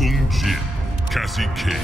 Kung Jin, Cassie Cage.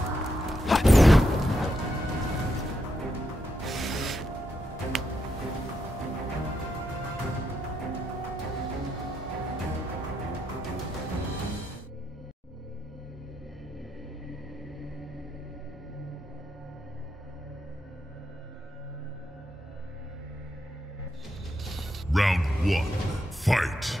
Round one, fight!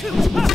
Ding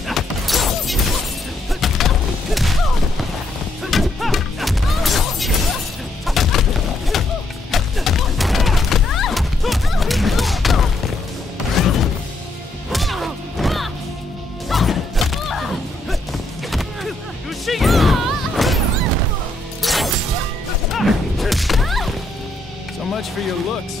for your looks.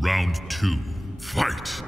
Round two, fight!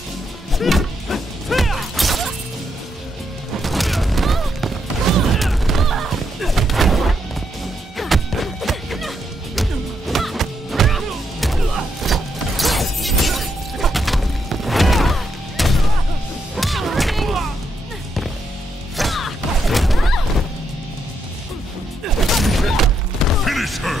Finish her!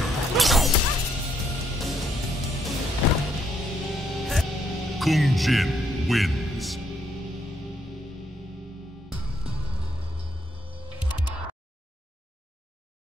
Kung Jin wins.